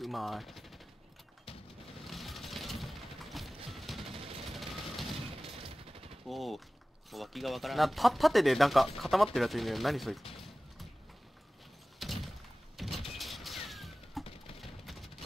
うまおお脇がわからいん。なた縦でなんか固まってるやついるのよ。何そいつ。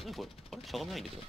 何これ？あれしゃがめないんだけど。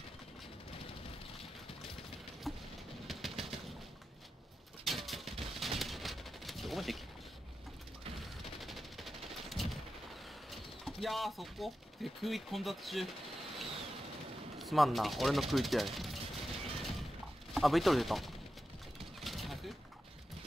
お前敵いやーそこ。で空域混雑中すまんな。俺の空域やであ V トル出た。い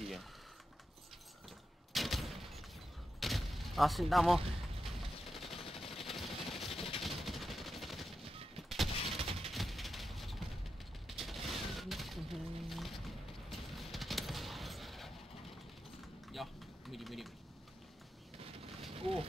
いやん。あ死んだ。もう。いや無理無理。無理おお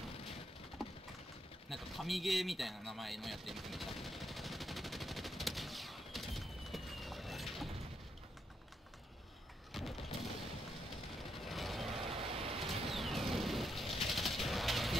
なんか神ゲーみたいな名前のやつに組んでた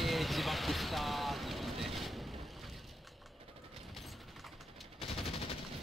えー、自爆した自分で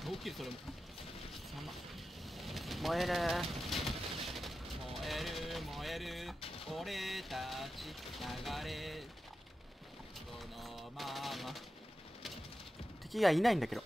大きいそれもそん。な燃える。燃える燃える俺たち流れ。そのまま。敵がいないんだけど。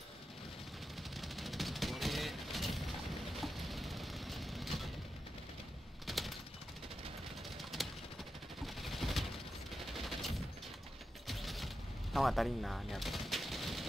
俺。弾足りんなにゃ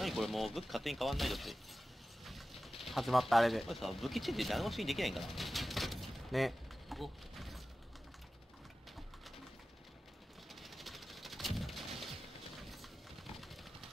何これもう武器勝手に変わんないだって始まったあれで。これさ武器チェンジ長押しにできないんかな？ね。お。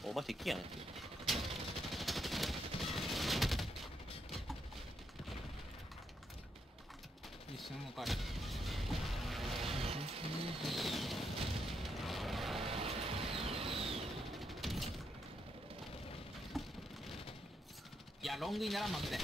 お前敵やん。一瞬もかるいやロングにならんまずで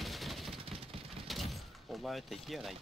お前敵やないか。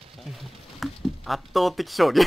圧倒的勝利。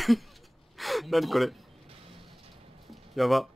何これ？やば。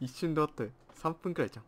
一瞬で終わったよ。3分くらいじ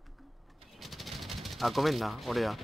ゃん。あごめんな。俺や。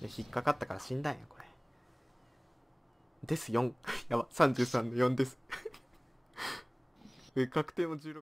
で引っかかったから死んだんやこれ。です4 やば。33の4です。え確定も16